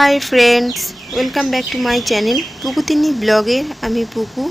Hi friends welcome back to my channel পুকুতিনি ব্লগের আমি পুকু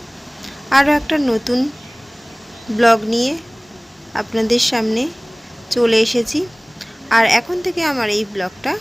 আরও একটা নতুন ব্লগ নিয়ে আপনাদের সামনে চলে এসেছি। আর এখন থেকে আমার এই ব্লগটা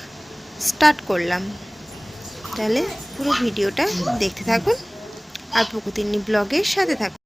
স্টার্ট করলাম। তাহলে পুরো ভিডিওটা দেখতে থাকুন আর পুকুতিনি ব্লগের সাথে থাকুন।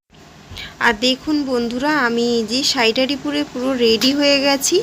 আর দেখুন বন্ধুরা, আমি যে শাড়িটারি পরে পুরো রেডি হয়ে গেছি।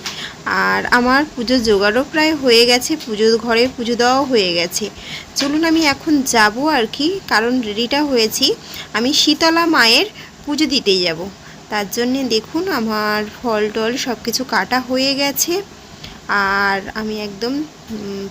আর আমার পুজো জোগাড়ও প্রায় হয়ে গেছে পুজো ঘরে পুজো দেওয়াও হয়ে গেছে। চলুন আমি এখন যাব আর কি, কারণ রেডিটা হয়েছি। আমি শীতলা মায়ের পুজো দিতেই যাব। তার জন্যে দেখুন আমার ফল টল সব কিছু কাটা হয়ে গেছে। আর আমি একদম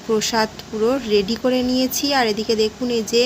প্রসাদ পুরো রেডি করে নিয়েছি। আর এদিকে দেখুন এই যে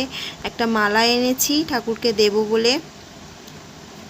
একটা মালা এনেছি ঠাকুরকে দেব বলে।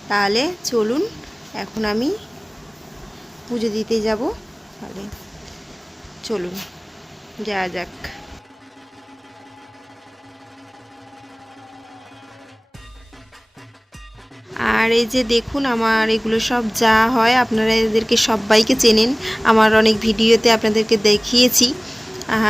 তাহলে চলুন, এখন আমি পুজো দিতে যাব। তাহলে চলুন, যাওয়া যাক। আর এই যে দেখুন আমার এগুলো সব যা হয়, আপনারা এদেরকে সবাইকে চেনেন। আমার অনেক ভিডিওতে আপনাদেরকে দেখিয়েছি।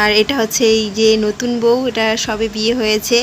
আর এটা হচ্ছে এই যে নতুন বউ, এটা সবে বিয়ে হয়েছে।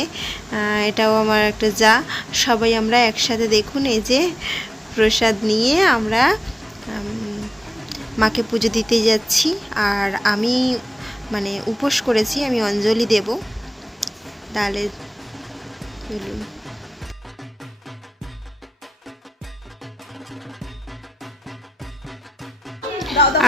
এটাও আমার একটা যা। সবাই আমরা একসাথে দেখুন, এই যে প্রসাদ নিয়ে আমরা মাকে পুজো দিতে যাচ্ছি আর আমি মানে উপোস করেছি, আমি অঞ্জলি দেব। তাহলে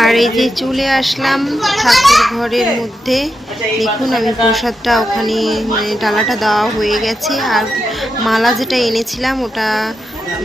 আর এই যে চলে আসলাম ঠাকুর ঘরের মধ্যে। দেখুন, আমি প্রসাদটা ওখানে মানে ডালাটা দেওয়া হয়ে গেছে। আর মালা যেটা এনেছিলাম, ওটা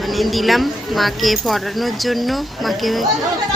মানে দিলাম মাকে পড়ানোর জন্য। মাকে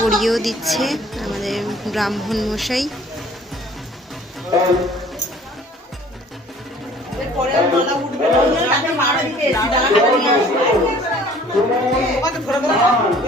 পড়িয়েও দিচ্ছে আমাদের ব্রাহ্মণ মশাই।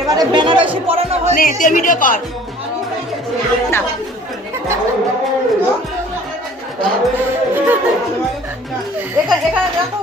এবারে বেনারসি পরানো নে, তুই ভিডিও কর। না। এখানে এখানে দেখো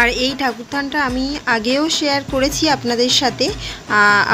আর এই ঠাকুরথানটা আমি আগেও শেয়ার করেছি আপনাদের সাথে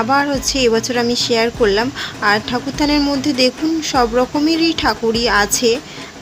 আবার হচ্ছে এবছর আমি শেয়ার করলাম। আর ঠাকুরথানের মধ্যে দেখুন, সব রকমেরই ঠাকুরই আছে।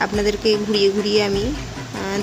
আপনাদেরকে ঘুরিয়ে ঘুরিয়ে আমি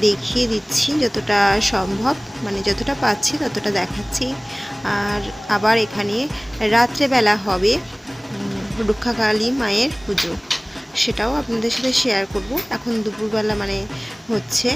দেখিয়ে দিচ্ছি যতটা সম্ভব মানে যতটা পাচ্ছি ততটা দেখাচ্ছি। আর আবার এখানে রাত্রেবেলা হবে রক্ষাকালী মায়ের পুজো। সেটাও আপনাদের সাথে শেয়ার করব। এখন দুপুরবেলা মানে হচ্ছে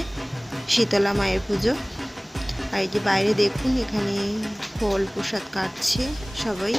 শীতলা মায়ের পুজো। আর এই যে বাইরে দেখুন, এখানে ফল প্রসাদ কাটছে সবাই।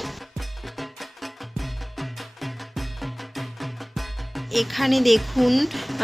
এখানে দেখুন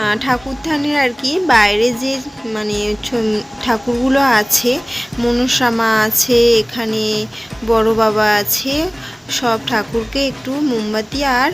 আহ, ঠাকুরথানের আর কি বাইরে যে মানে ঠাকুরগুলো আছে মনসামা আছে এখানে বড় বাবা আছে সব ঠাকুরকে একটু মোমবাতি আর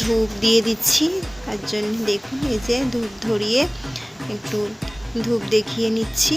ধূপ দিয়ে দিচ্ছি। তার জন্য দেখুন এই যে ধূপ ধরিয়ে একটু ধূপ দেখিয়ে নিচ্ছি।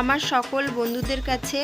আমার সকল বন্ধুদের কাছে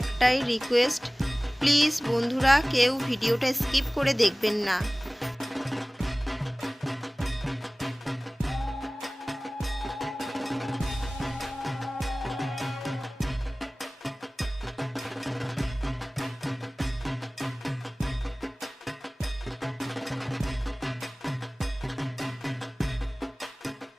একটাই রিকোয়েস্ট প্লিজ বন্ধুরা কেউ ভিডিওটা স্কিপ করে দেখবেন না।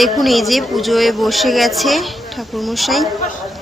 দেখুন এই যে পুজোয় বসে গেছে ঠাকুরমশাই।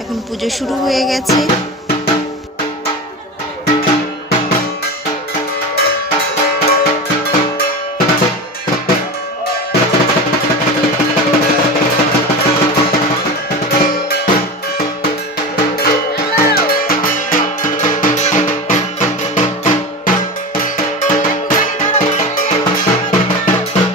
এখন পুজো শুরু হয়ে গেছে।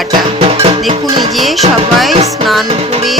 কাটা। দেখুন এই যে সবাই স্নান করে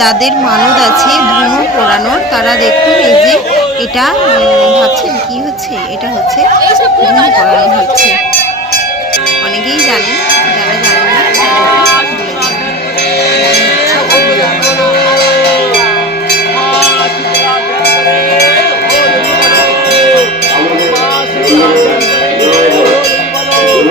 যাদের মানদ আছে ধুনো পোড়ানোর, তারা দেখুন এই যে এটা ভাবছেন কি হচ্ছে? এটা হচ্ছে ধুনো পোড়ানো হচ্ছে। অনেকেই জানেন, যারা জানেন না তাদেরকে বলে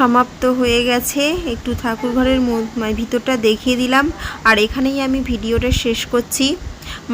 সমাপ্ত হয়ে গেছে। একটু ঠাকুর ঘরের মানে ভিতরটা দেখিয়ে দিলাম। আর এখানেই আমি ভিডিওটা শেষ করছি।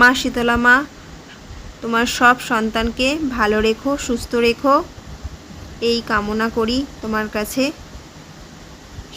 মা শীতলা মা, তোমার সব সন্তানকে ভালো রেখো, সুস্থ রেখো। এই কামনা করি তোমার কাছে।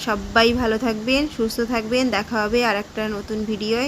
সবাই ভালো থাকবেন, সুস্থ থাকবেন। দেখা হবে আর একটা নতুন ভিডিওয়।